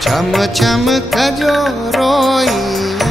छम छम खजो रोई।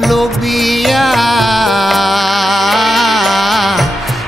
लोबिया।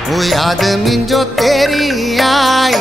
वो याद मिंजो तेरी आई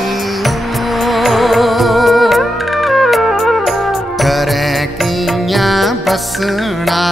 करें किया बसना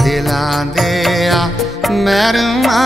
दिला दिया मरमा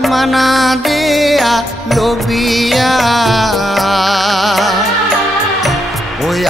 मना दिया लोबिया।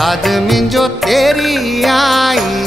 याद मिंजो तेरी आई।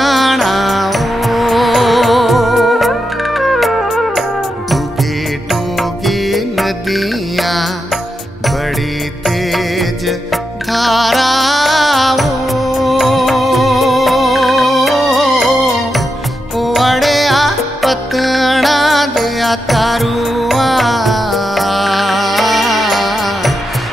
കാണാ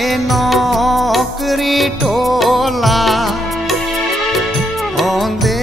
રે નોકરી ટોલા ઓંદે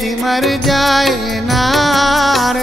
દી મર જાય નાર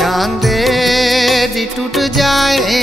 जी દી તૂટ જાય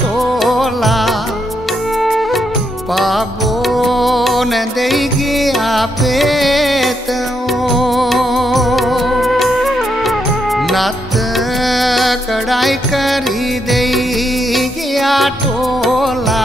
तोला। पाबोन देगी आप नत कड़ाई करी देगी टोला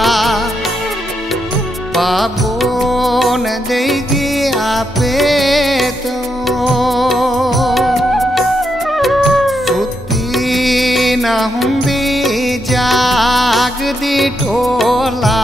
पाबोन देगी आपे तो। सुती ना हुंदी अगदी टोला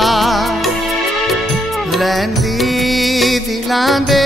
लंदी दिला दे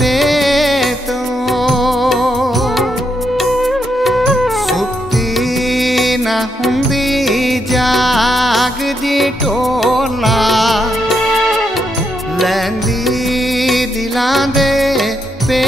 ते तो सुक्ति न हुंदी जागदी टोला लंदी दिला दे पे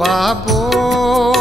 पापो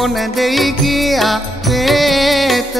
न दई किया पेत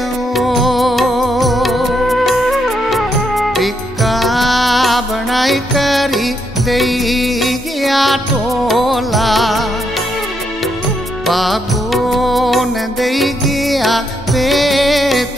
टिक्का बनाई करी दई टोला। पापो न दई पेत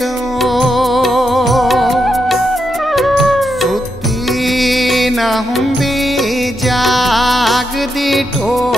सुती न हुंदी जाग टोला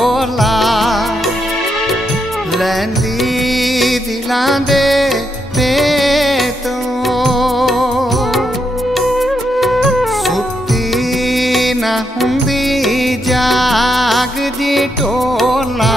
ਨਾ ਦੇ ਤੇ ਤੂੰ। ਸੁੱਤੀ ਨਾ ਹੁੰਦੀ, ਜਾਗ ਦੀ ਟੋਲਾ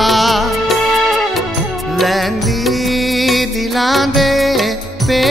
ਲੈਂਦੀ ਦਿਲਾਂ ਦੇ ਪੇ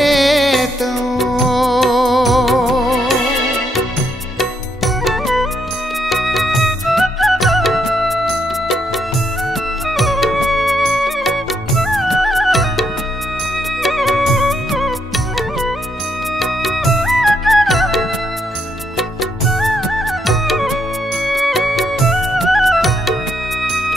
ਤੂੰ।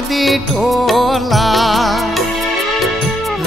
ਜਾਗਦੀ ਢੋਲਾ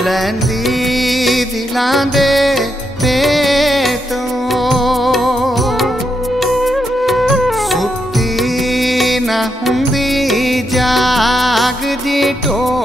ਲੈਂਦੀ ਦਿਲਾਂ ਦੇ ਪੇਤੋਂ ਸੁੱਤੀ ਨਾ ਹੁੰਦੀ ਜਾਗਦੀ ਢੋਲਾ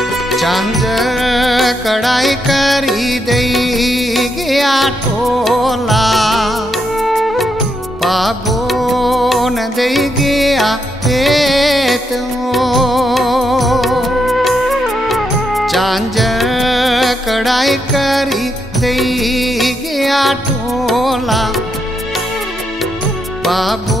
બાબો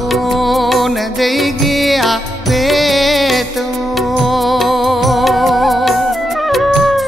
ન જઈ ગયા પેતો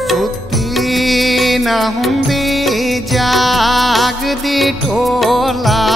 સુતી ન હુંદી જાગદી ઢોલા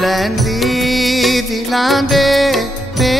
ਲੈਂਦੀ ਦਿਲਾਂ ਦੇ ਤੇ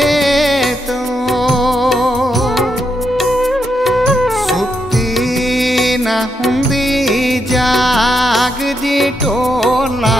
ਤੋਂ ਸੁੱਤੀ ਨਾ ਹੁੰਦੀ ਜਾਗਦੀ ਢੋਲਾ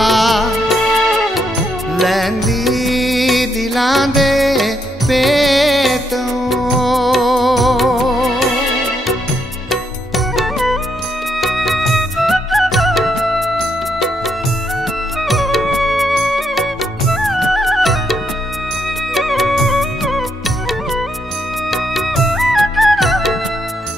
ਲੈਂਦੀ ਦਿਲਾਂ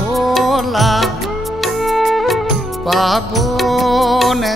टोला बाबू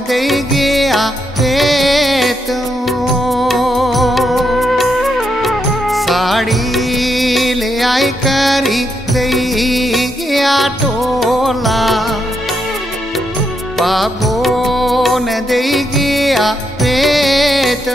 दई गया पेत साड़ी ले आई करी दई गया टोला। बाबू दई गया पेत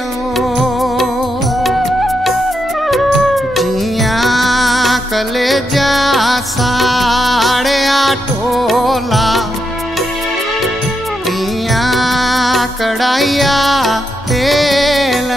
जियाँ कलेजा साड़िया ढोला पिया कढ़ाइया तेल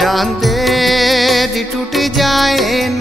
जाते टूट जाए न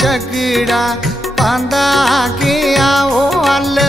ਵਿੱਚ ਝਗੜਾ ਪਾਂਦਾ ਗਿਆ ਉਹ ਹੱਲ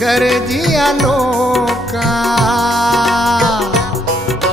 ਗਰਜੀਆ ਲੋਕਾਂ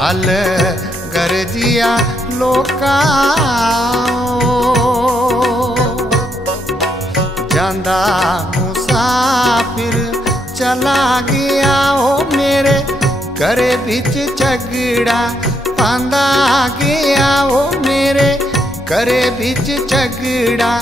ਹਲ ਗਰਜੀਆ ਲੋਕਾਂ ਜਾਂਦਾ ਮੁਸਾਫਿਰ ਚਲਾ ਗਿਆ ਉਹ ਮੇਰੇ ਘਰੇ ਵਿੱਚ ਝਗੜਾ ਪਾਂਦਾ ਗਿਆ ਉਹ ਮੇਰੇ ਘਰੇ ਵਿੱਚ ਝਗੜਾ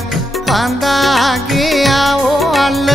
ਪਾਂਦਾ ਗਿਆ ਉਹ ਹਲ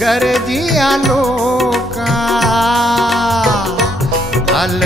ਗਰਜੀਆ ਲੋਕਾਂ ਹਲ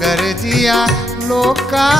ਗਰਜੀਆ ਲੋਕਾਂ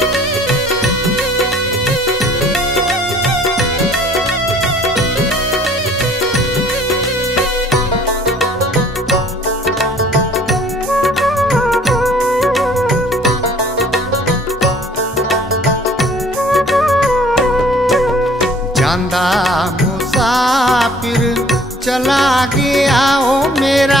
चला गया ओ मेरा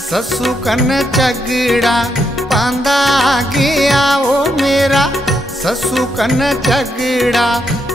ससु कन झगड़ा पांदा गया ओ मेरा ससु कन झगड़ा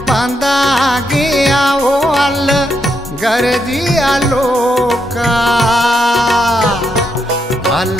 पांदा गया ओ अल गरजिया लोका अल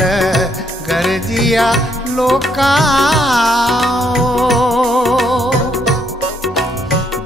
गरजिया लोका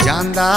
ਜਾਂਦਾ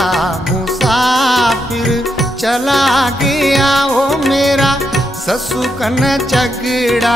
चला गया वो मेरा ससु कन चगड़ा।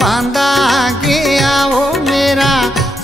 पांदा गया वो मेरा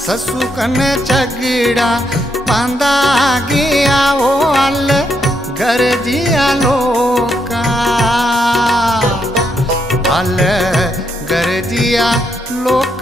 ससु कन चगड़ा। पांदा गया वो अल घर जिया लोका अल घर जिया लोका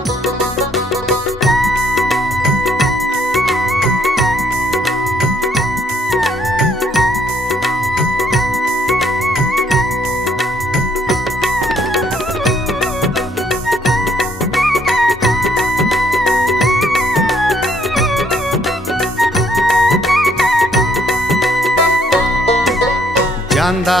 अंधा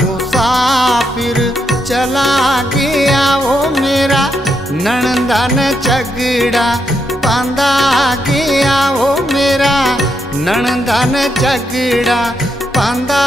मुसाफिर चला गया वो मेरा। नणंदन झगड़ा पांदा गया वो मेरा। नणंदन झगड़ा पांदा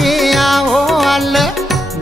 गया वो अल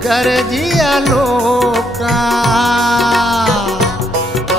गरजिया लोका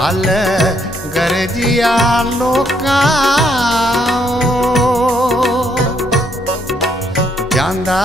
अल गरजिया लोका ਜਾਂਦਾ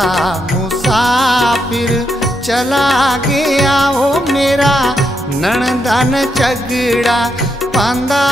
ਮੁਸਾਫਿਰ ਚਲਾ ਗਿਆ ਉਹ ਮੇਰਾ ਨਣਦਨ ਝਗੜਾ ਪਾਂਦਾ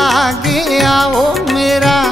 ਗਿਆ ਉਹ ਮੇਰਾ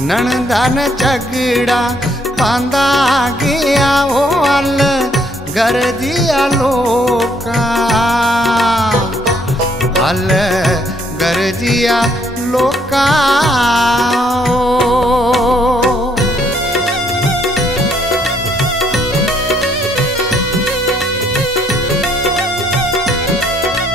ਨਣਦਨ ਝਗੜਾ ਪਾਂਦਾ ਗਿਆ ਉਹ ਹਲ ਗਰਜੀਆ ਲੋਕਾਂ ਹਲ ਗਰਜੀਆ ਲੋਕਾਂ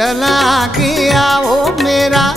ਚਲਾ ਗਿਆ ਉਹ ਮੇਰਾ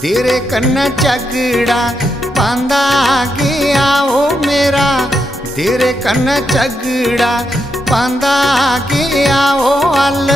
ਤੇਰੇ ਕੰਨ ਝਗੜਾ ਪਾਂਦਾ ਗਿਆ ਉਹ ਮੇਰਾ ਤੇਰੇ ਕੰਨ ਝਗੜਾ ਪਾਂਦਾ ਗਿਆ ਉਹ ਹਲ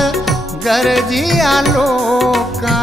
ਗਰਜੀਆ ਲੋਕਾਂ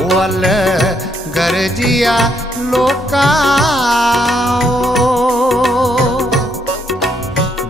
ਉਹ ਹਲ ਗਰਜੀਆ ਲੋਕਾਂ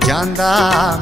ਜਾਂਦਾ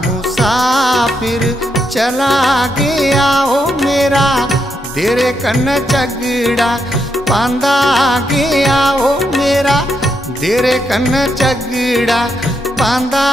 ਮੁਸਾਫਿਰ चला गया ओ मेरा। तेरे कन झगड़ा पांदा गया ओ मेरा। तेरे कन झगड़ा पांदा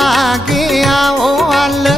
गया ओ अल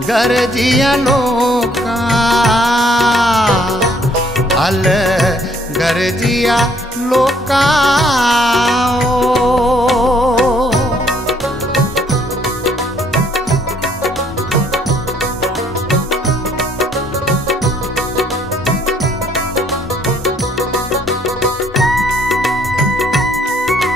घर जिया लोग अल घर जिया लोका।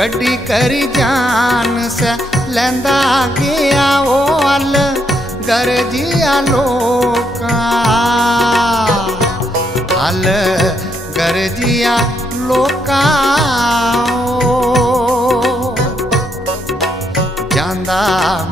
कड़ी करी जान से लेंदा गया वो अल गरजिया लोका अल गरजिया लोका ਜਾਂਦਾ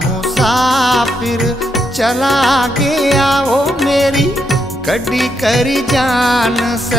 ਮੁਸਾਫਿਰ ਚਲਾ ਗਿਆ ਉਹ ਮੇਰੀ ਗੱਡੀ ਕਰੀ ਜਾਨ ਸ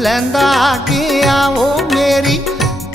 ਲੈਂਦਾ ਗਿਆ ਉਹ ਮੇਰੀ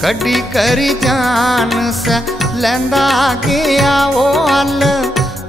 कड़ी करी जान स, लेंदा गया वो अल,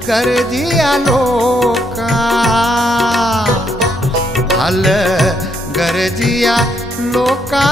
कर दिया लोका। अल, कर दिया लोका।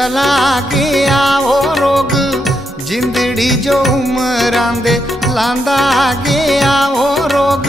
चला गया वो रोग। जिंदड़ी जो उमरांदे, लांदा गया वो रोग।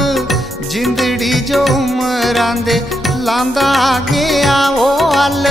जिंदड़ी जो उमरांदे, लांदा गया वो अल।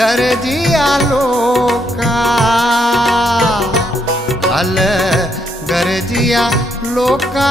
गरजिया लोका अल गरजिया लोका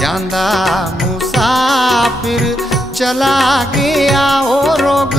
ਜਾਂਦਾ चला गया ओ रोग।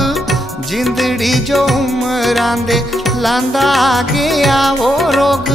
जिंदड़ी जो उमरांदे लांदा गया ओ रोग।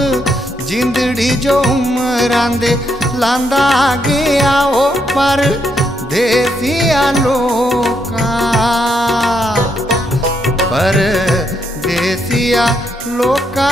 जिंदड़ी जो उमरांदे लांदा गया ओ पर देसिया लोका। पर देसिया लोका।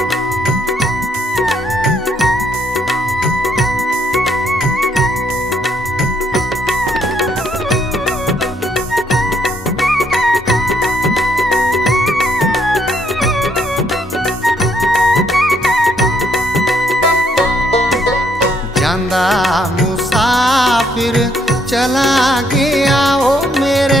चला गया, ओ मेरे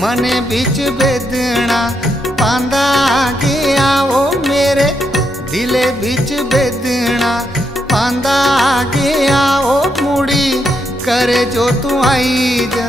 मन बिच बेदना पांदा गया, ओ मेरे दिल बिच बेदना पांदा गया, ओ मुड़ी करे जो तू आई जा।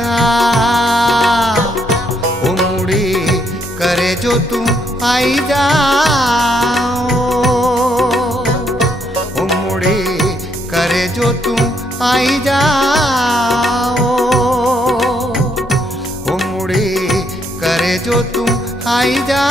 ओ मुड़ी करे जो तू आई जा। जो तू आई जा। आई जा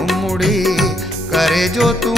ओ मुड़ी करे जो तू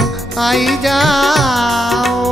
आई जाओ।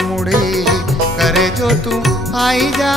मुड़ी करे जो तू आई जा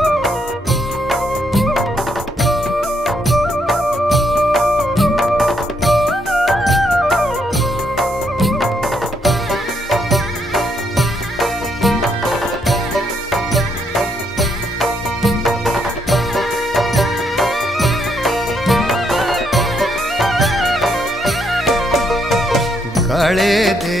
गले दे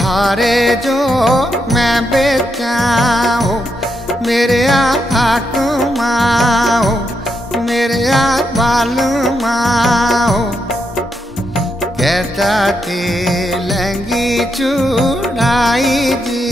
हारे जो मैं बेचाओ मेरे हाक माओ मेरे बाल माओ कहता ते लंगी चुड़ाई जी,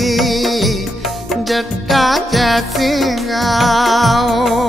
जट्टा जैसिंगाओ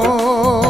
गले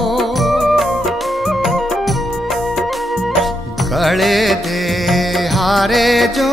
हारे जो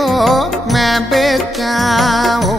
मैं बेचाओ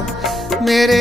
मेरे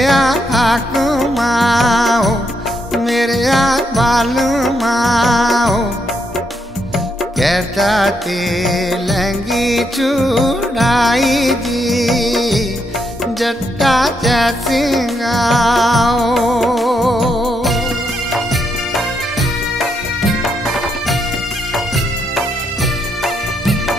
हाक माओ मेरे बाल माओ कहता ते लंगी चुड़ाई जी, जट्टा जैसिंगाओ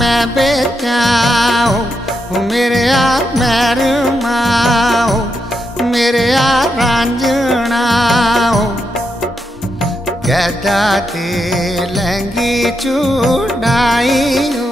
मैं बेचाओ मेरे आ मैरमाओ मेरे आ रांझणाओ कहता ते लंगी चुड़ाई हो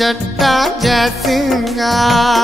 जट्टा जैसिंगाओ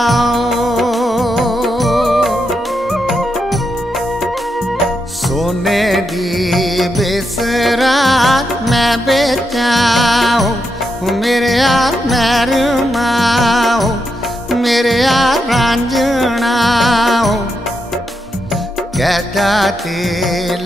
कहता ते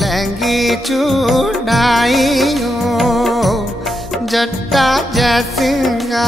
लंगी हो जट्टा जैसिंगाओ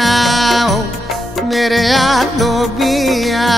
बेचाओ मेरे आलो बिया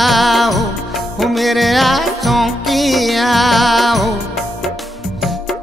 हो मेरे आसों की आओ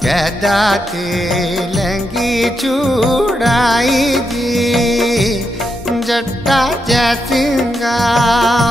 कैदा ते लंगी चूड़ाई जी जट्टा जैसिंगाओ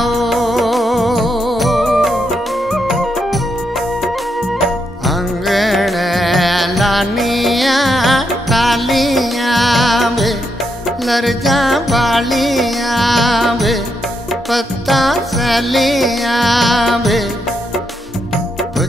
लिया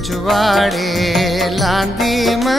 जडे लांदी मा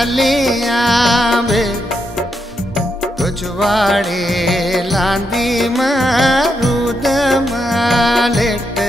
सलियाँ वे पुछवाड़े लांदी मारू मालेटड़ी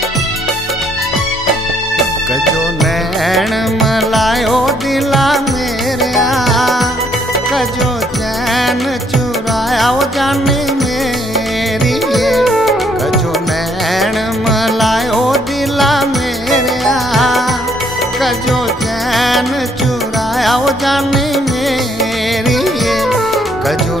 कजो नैण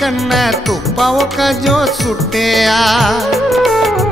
कन्ने तुपाओ कजो सुटिया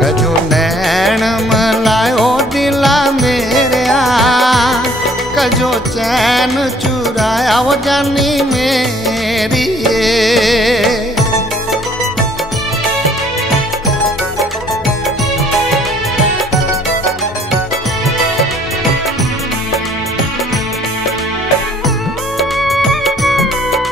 कजो नैण मलायो दिला मेरिया। कजो चैन चुराया वो जानी मेरी।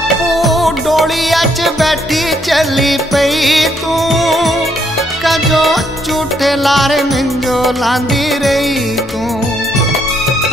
ये। ਡੋਲੀਆਂ 'ਚ ਬੈਠੀ ਚੱਲੀ ਪਈ ਤੂੰ। ਕਜੋ ਝੂਠੇ ਲਾਰੇ ਮਿੰਜੋ ਲਾਂਦੀ ਰਹੀ ਤੂੰ।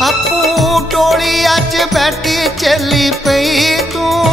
ਆਪੂ ਡੋਲੀਆਂ 'ਚ ਬੈਠੀ ਚੱਲੀ ਪਈ ਤੂੰ।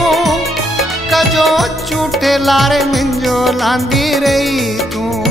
ਕਜੋ ਝੂਠੇ ਲਾਰੇ ਮਿੰਜੋ ਲਾਂਦੀ ਰਹੀ ਤੂੰ।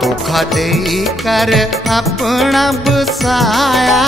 ਧੋਖਾ ਦੇਈ ਕਰ ਆਪਣਾ ਬਸਾਇਆ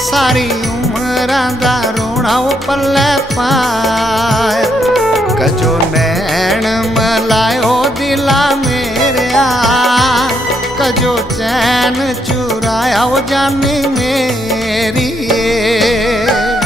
ਸਾਰੀ ਉਮਰਾਂ ਦਾ ਰੋਣਾ ਉਹ ਪੱਲੇ ਪਾਇਆ। ਕਜੋ ਨੈਣ ਮਲਾਇਓ ਦਿਲਾ ਮੇਰਿਆ। ਕਜੋ ਚੈਨ ਚੁਰਾਇਆ ਉਹ ਜਾਨੀ ਮੇਰੀ इस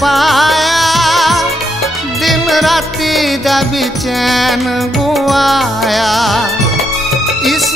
पाया। दिन राती दा बेचैन गुआया। इस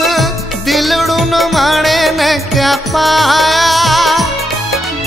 दिलड़ुन माणे ने क्या पाया?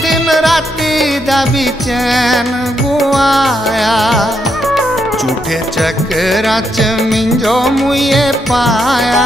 दिन राती दा बेचैन गुआया। झूठे चक्कर च मिंजो मुए पाया।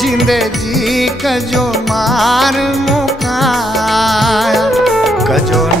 जिंदे जी कजो मार मुकाया। कजो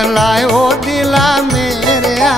मलायो दिला मेरिया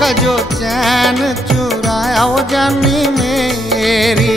कजो चैन चुराया जानी मेरी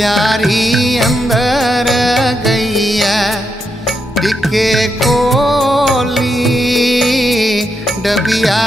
प्यारी अंदर गैया दिखे कोली डबिया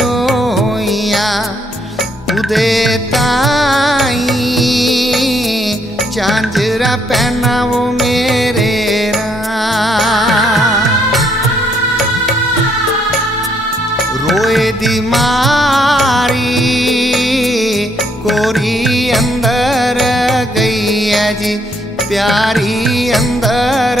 यारी अंदर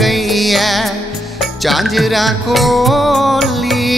गई है चांजरा खोली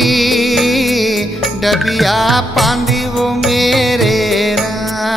डबिया पांदी वो मेरे रा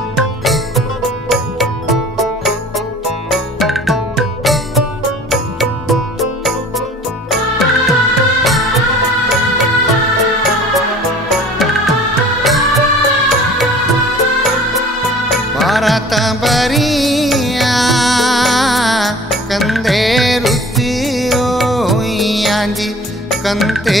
ವಂದೇ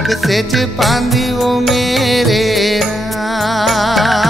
अग सेज पांदी वो मेरे राम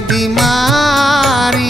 बीमारी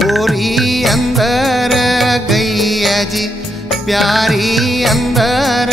गोरी अंदर गई है जी प्यारी अंदर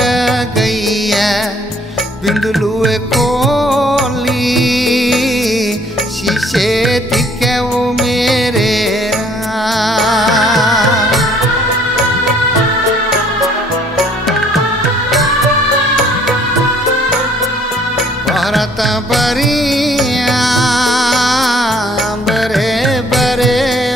गई है। बिंदलू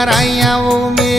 Maranhão, me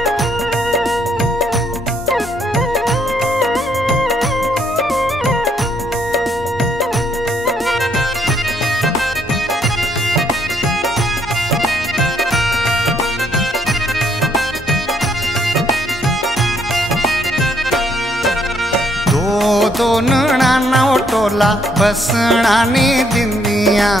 ਟੋਲਾ ਬਸਣਾ ਨੀ ਦਿੰਦੀਆਂ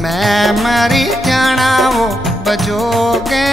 ਮੈਂ ਮਰੀ ਜਾਣਾ ਉਹ ਬਜੋਗੇ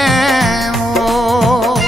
ਉਹ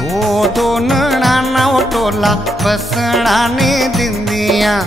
ਦੋ ਦੋ ਨਣਾਨਾ ਟੋਲਾ ਬਸਣਾ ਨੀ ਦਿੰਦੀਆਂ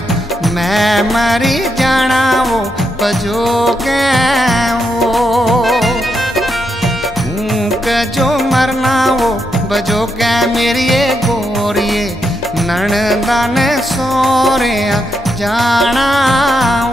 ਮੈਂ ਮਰੀ ਜਾਣਾ ਉਹ ਬਜੋਗੇ ਉਹ ऊंक जो मरना वो बजो कै मेरिए गोरिए नणदान सोरे जाना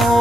वो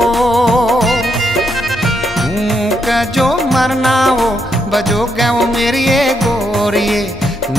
जो मरना वो बजो वो मेरिए गोरिए।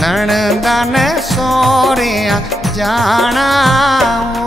नणदान सोरिया जाना वो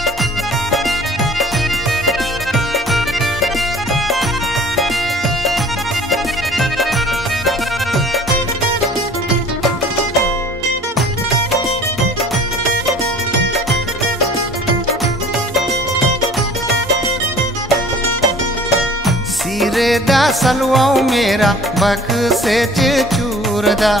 ਚੂਰਦਾ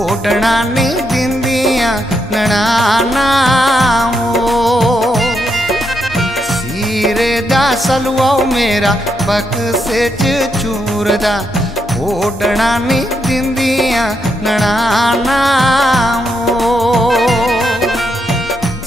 ਓਡਣਾ ਨਹੀਂ ਦਿੰਦੀਆਂ ਨਣਾਨਾ ਓ ਸਿਰੇ ਦਾ ਸਲਵਾਉ ਮੇਰਾ ਬਕਸੇ ਚ ਚੂਰਦਾ ਓਡਣਾ ਨਹੀਂ ਦਿੰਦੀਆਂ ਨਣਾਨਾ ਓ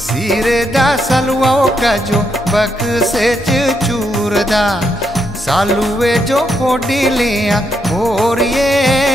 ਸਿਰੇ ਦਾ ਸਲਵਾਉ ਕਜੋ ਬਕਸੇ ਚ ਚੂਰਦਾ ਸਾਲੂਏ ਜੋ ਕੋਡੀ ਲਿਆ ਹੋਰੀਏ।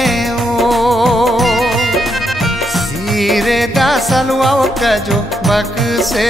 रे दा सालुआओ कजो बक से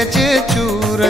चूर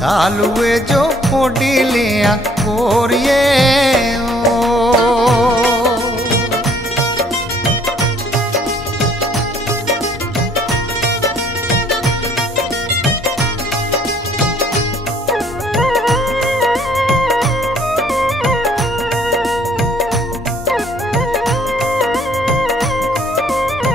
सालुए जो फोडी लिया कोरिए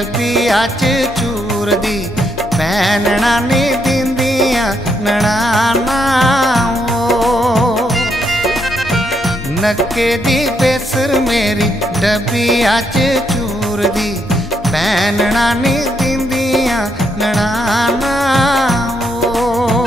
ਮੇਰੀ ਡੱਬੀਆਂ ਚ ਚੂਰਦੀ ਪੈਣਣਾ ਨਹੀਂ ਦਿੰਦੀਆਂ ਨਣਾਨਾ ਓ ਨੱਕੇ ਦੀ ਬੇਸਰ ਮੇਰੀ, ਡੱਬੀਆਂ ਚ ਚੂਰਦੀ ਪੈਣਣਾ ਨਹੀਂ ਦਿੰਦੀਆਂ ਨਣਾਨਾ ਓ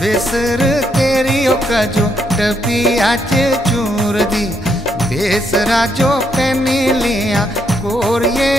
ਬੇਸਰ ਤੇਰੀ ਉਹ ਕਜੋ, ਡੱਬੀਆਂ ਚ ਚੂਰਦੀ ਬੇਸਰਾ ਜੋ ਪੈਨੀ ਲਿਆ ತೋರಿಯೇ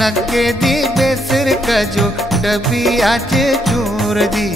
नके दी बेसर कजो डबी आज चूर दी।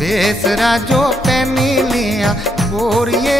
बेसरा जो पैमिलिया बोरिए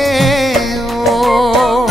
ओ।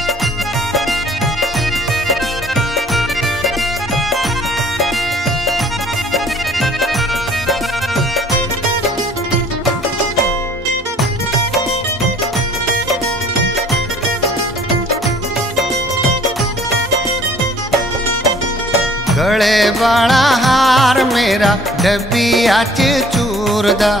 ਡੱਬੀਆਂ ਚ ਚੂਰਦਾ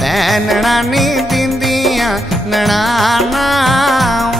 ਭੈਣਣਾ ਨਹੀਂ ਦਿੰਦੀਆਂ ਨਣਾਨਾ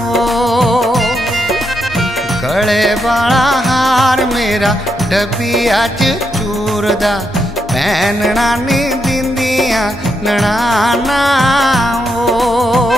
ਓ ਗਲੇ ਵਾਲਾ ਹਾਰ ਮੇਰਾ ਡੱਬੀਆਂ ਚ ਚੂਰਦਾ ਭੈਣਣਾ ਨਹੀਂ ਦਿੰਦੀਆਂ ਨਣਾਨਾ ਓ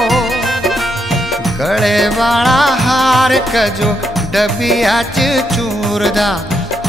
ਗਲੇ ਵਾਲਾ ਹਾਰ ਕਜੋ ਡੱਬੀਆਂ ਚ ਚੂਰਦਾ,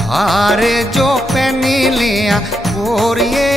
ਹਾਰ ਜੋ ਪੈਨੀ ਲਿਆ मोरिए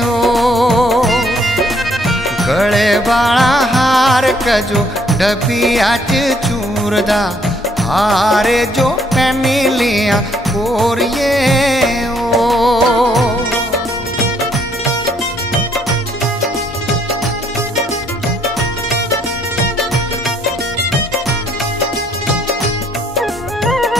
ओ। गले वाला हार कजो डबिया चूरदा। हारे जो पहनी लिया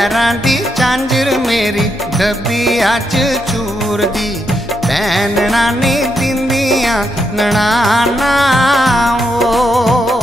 ਪੈਰਾਂ ਦੀ ਚਾਂਜਰ ਮੇਰੀ ਡੱਬੀਆਂ ਚ ਚੂਰਦੀ ਪੈਨਣਾ ਨਹੀਂ ਦਿੰਦੀਆਂ ਨਣਾਨਾ ਓ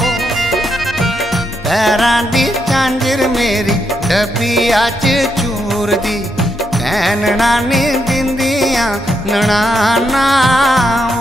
ਪੈਰਾਂ ਦੀ ਚਾਂਜਰ ਮੇਰੀ ਡੱਬੀਆਂ ਚ ਚੂਰਦੀ ਪੈਨਣਾ ਨਹੀਂ ਦਿੰਦੀਆਂ ਨਣਾਨਾ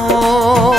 ਓ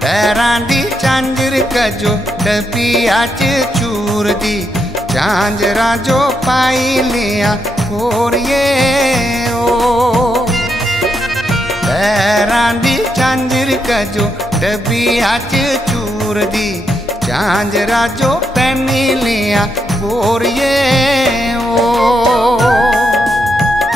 ਪੈਰਾਂ ਦੀ ਚਾਂਜਰ ਕਜੋ ਡੱਬੀਆਂ ਚ झांजरा जो पाई लिया और ये ओ दी झांझर कजो जो आज चूर दी। झांजरा जो पहनी लिया और ओ।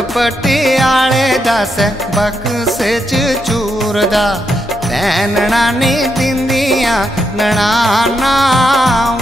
ਪਟਿਆਲੇ ਦਾ ਸੈ ਬਕਸੇ ਚ ਚੂਰਦਾ ਪੈਨਣਾ ਨਹੀਂ ਦਿੰਦੀਆਂ ਨਣਾਨਾ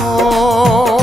ਓ।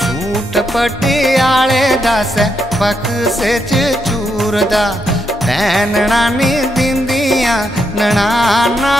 ਸੂਟ ਪਟਿਆਲੇ ਦਾ ਸੈ ਬਕਸੇ ਚ ਚੂਰਦਾ ਪੈਨਣਾ ਨਹੀਂ ਦਿੰਦੀਆਂ ਨਣਾਨਾ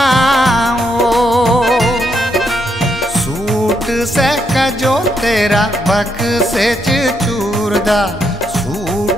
ਓ। ਸੂਟ ਸਹਿ ਜੋ ਤੇਰਾ, ਬਕਸੇ ਚ ਚੂਰਦਾ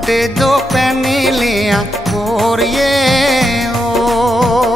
ਸੂਟੇ ਦੋ ਪੈਨੀ ਲਿਆ ਕੋਰੀਏ ਓ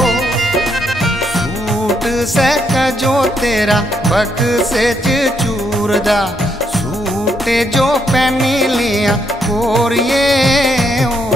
ਸੂਟ ਸਹਿ ਜੋ ਤੇਰਾ ਬਕਸੇ ਚ ਚੂਰਦਾ ਸੂਟੇ ਜੋ ਪੈਨੀ ਲਿਆ ਕੋਰੀਏ ਓ